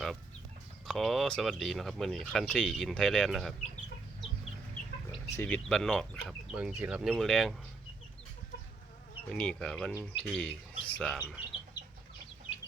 ครับ ขอสวัสดีนะครับมื่อนี้คันที่อินไทยแลนด์นะครับ ชีวิตบ้านนอกนะครับเมืองที่รับยมือแรงมื่อนี้กับวันที่สาม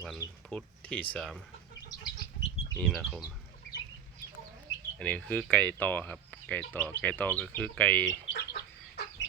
วันพุธที่สามมีนาคมอันนี้คือไก่ต่อครับ ไก่ต่อไก่ต่อก็คือไก่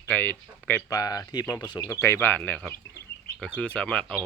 ไก่ไก่ปลาที่มันผสมกับไก่บ้านแล้วครับ ก็คือสามารถเอา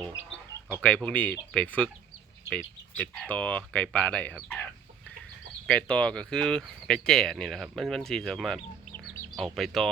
เอาไก่พวกนี้ไปฝึก ไปไปต่อไก่ปลาได้ครับ ไก่ต่อก็คือไก่แจ่นี่แหละครับ มันมันสีสามารถเอาไปต่อ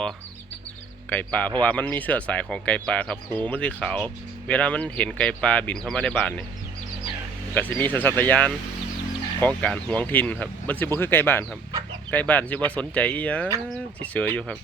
ไก่ปลาเพราะว่ามันมีเสื้อสายของไก่ปลาครับหูมันสีขาวเวลามันเห็นไก่ปลาบินเข้ามาในบ้านเนี่ยก็จะมีสัญชาตญาณของการหวงถิ่นครับมันสิบ่คือไก่บ้านครับ ไก่บ้านสิว่าสนใจอหยังที่เสืออยู่ครับ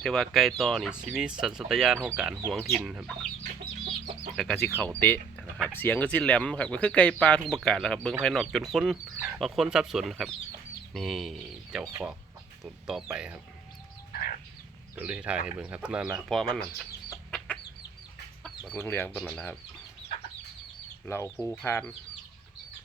แต่ว่าไก่ต่อนี่สิมีสัญชาตญาณของการหวงถิ่นครับแล้วก็สิเข่าเตะ นะครับเสียงก็สิแหลมครับก็คือไก่ปลาทุกประกาศแล้วครับเบิ่งภายนอกจนคนบางคนสับสนครับ นี่เจ้าขอกต,ต่อไปครับก็เลยถ่ายให้เบิ่งครับนั่นนะพ่อมันนั่นบักเรื่องเลี้ยงตัวนั้นนะครับ เราภูพาน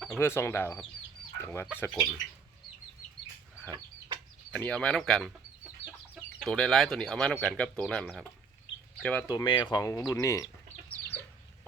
อำเภอซองดาวครับจังหวัดสกลนะครับ อันนี้เอามาน้ำกัน ตัวได้ร้ายตัวนี้เอามาน้ำกันกับตัวนั่นนะครับแต่ว่าตัวแม่ของรุ่นนี้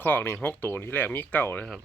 คอกนี่หกตัวที่แรกมีเก่าเลยครับ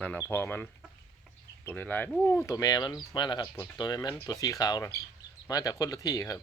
นั่นนะพอมัน ตัวร้ายๆนู้ตัวแม่มันมาแล้วครับผมตัวแม่มันตัวสีขาวนะมาจากคนละที่ครับ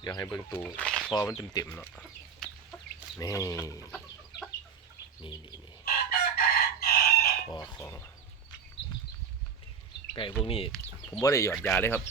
เดี๋ยวให้เบิ่งตัวพอมันเต็มๆเนาะนี่นี่นี่นี่พอของไก่พวกนี้ ผมบ่ได้หยอดยาเลยครับ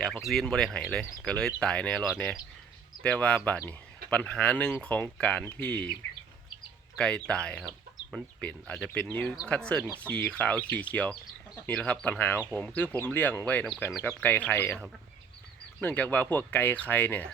ยาวัคซีนบ่ได้ให้เลย ก็เลยตายในหลอดเนี่ยแต่ว่าบาดนี้ ปัญหาหนึ่งของการที่ไก่ตายครับ มันเป็นอาจจะเป็นนิ้วคัดเส้นขีขาวขีเขียว นี่แหละครับปัญหาของผมคือผมเลี้ยงไว้นำกันนะครับไก่ไข่ครับ เนื่องจากว่าพวกไก่ไข่เนี่ย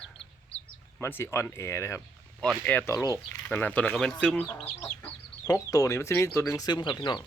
มันสิอ่อนแอนะครับอ่อนแอต่อโลกนั่นๆตัวนั้นก็เป็นซึมหกตัวนี่มันจะมีตัวหนึ่งซึมครับพี่น้อง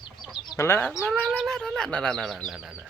นั่นละนั่นละนั่นละนั่นละนั่นละนั่นละนั่นละนั่นละ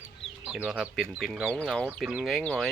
เห็นว่าครับเป็นเป็นเงาเงาเป็นไงงอย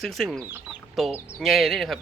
ซึ่งซึ่งโตใหญ่นี่ครับ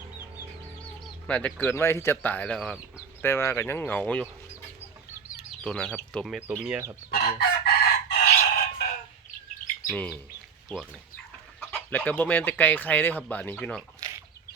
น่าจะเกินวัยที่จะตายแล้วครับ แต่ว่าก็ยังเหงาอยู่ ตัวนะครับตัวเมียตัวเมียครับตัวเมียนี่พวกนี้แล้วก็โบแมนแต่ไก่ไข่ได้ครับบาทนี้พี่น้อง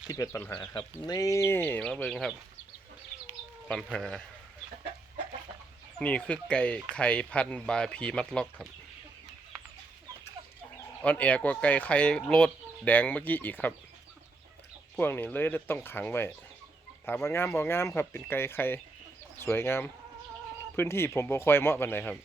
ที่เป็นปัญหาครับ นี่มาเบิ่งครับ ปัญหา นี่คือไก่ไข่พันบาพีมัดล็อกครับออนแอร์กว่าไก่ไข่โลดแดงเมื่อกี้อีกครับ พวกนี้เลยต้องขังไว้ ถามว่างามบ่งามครับ เป็นไก่ไข่สวยงาม พื้นที่ผมบ่ค่อยเหมาะปานใดครับ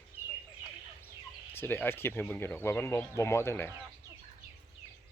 สิได้อัดคลิปให้เบิ่งอยู่ดอกว่ามันบ่บ่เหมาะจังได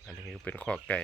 อันนี้เป็นข้อไก่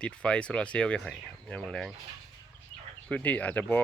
ติดไฟโซลาร์เซลล์ไว้ให้ครับยามแลงพื้นที่อาจจะบ่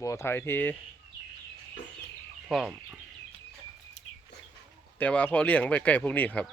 บ่ทายเทพร้อม แต่ว่าพอเลี้ยงไว้ใกล้พวกนี้ครับ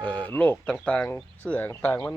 เอ่อโรคต่างๆ เสื่อต่างๆ มัน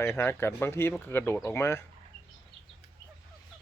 ไปหากันบางทีมันก็กระโดดออกมา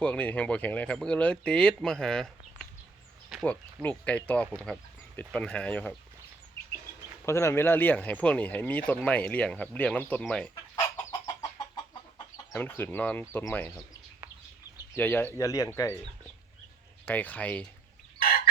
พวกนี้แห่งบ่แข็งแรงครับมันก็เลยติดมาหา พวกลูกไก่ตอผมครับ เป็นปัญหาอยู่ครับ เพราะฉะนั้นเวลาเลี้ยงให้พวกนี้ให้มีต้นไม้เลี้ยงครับเลี้ยงน้ำต้นไม้ให้มันขึ้นนอนต้นไม้ครับอย่าอย่าอย่าเลี้ยงไก่ไก่ไข่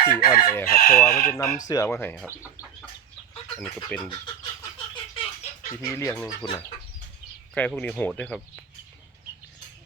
ที่อ่อนแอครับเพราะว่ามันจะนำเสือมาให้ครับ อันนี้ก็เป็นวิธีเลี้ยงหนึ่งคุณนะ ไก่พวกนี้โหดด้วยครับ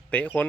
เตะคน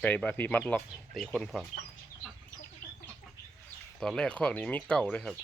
ไก่บาพีมัดล็อก เตะคนพร้อมตอนแรกข้อกนี้มีเก่าด้วยครับ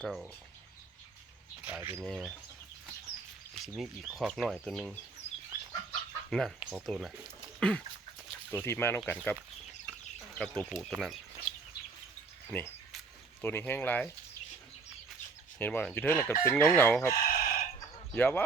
เก่าตายไปแน่สิมีอีกคอกหน่อยตัวหนึ่งนั่นของตัวน่ะ ตัวที่มาน้ำกันกับ กับตัวผู้ตัวนั้น นี่ ตัวนี้แห้งร้าย เห็นบ่จุดเท่านั้นก็เป็นเงาเงาครับ อย่าว้า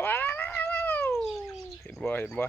เห็นบ่เห็นบ่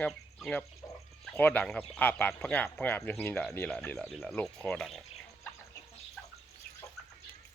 งับงับคอดังครับอ้าปากพงาบพงาบอยู่นี่แหละนี่แหละนี่แหละนี่แหละโรคคอดัง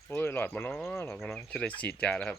โอ้ยหลอดมาเนาะหลอดมาเนาะจะได้ฉีดยาแล้วครับ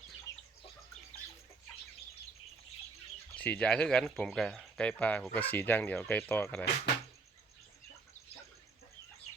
ฉีดยาคือกันผมกับไก่ปลาผมก็ฉีดอย่างเดียวไก่ต่อกันเลย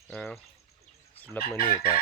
เอาสำหรับมือนี้ก็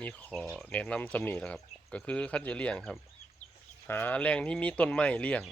มีขอแนะนำสำนีแล้วครับ ก็คือคันจะเลี้ยงครับ หาแหล่งที่มีต้นไม้เลี้ยง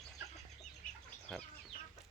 ครับ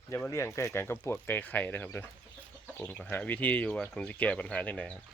อย่ามาเลี้ยงใกล้กันกับพวกไก่ไข่นะครับเด้อผมก็หาวิธีอยู่ว่าผมจะแก้ปัญหาจังไดครับ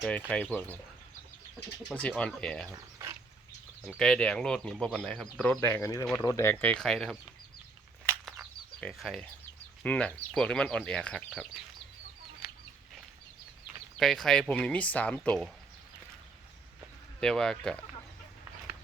ไก่ไข่พวกนี้มันสิอ่อนแอครับมันไก่แดงโรดนี่บ่ปานไหนครับรถแดงอันนี้เรียกว่ารถแดงไก่ไข่นะครับไก่ไข่นั่นพวกที่มันอ่อนแอคักครับ ไก่ไข่ผมนี่มีสามตัวแต่ว่าก็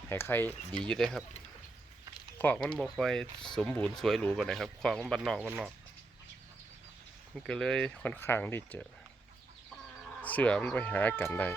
ให้ไข่ดีอยู่เด้อครับขอกมันบ่ค่อยสมบูรณ์สวยหรูปานใดครับขอกมันบ้านนอกบ้านนอก มันก็เลยค่อนข้างที่จะเสือมันไปหากันได้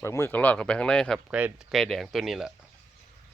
บางมือก็รอดเข้าไปข้างในครับไก่ไก่แดงตัวนี้แหละ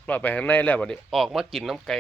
รอดไปข้างในแล้วบัดนี้ออกมากินน้ำไก่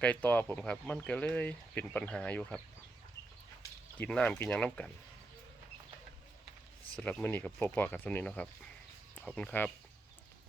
ไก่ตอผมครับ มันก็เลยเป็นปัญหาอยู่ครับ กินน้ำกินหยังน้ำกันสำหรับมื้อนี้กับพบพอกันสำนี้นะครับ ขอบคุณครับ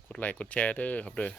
กดไลค์กดแชร์เด้อครับเด้อ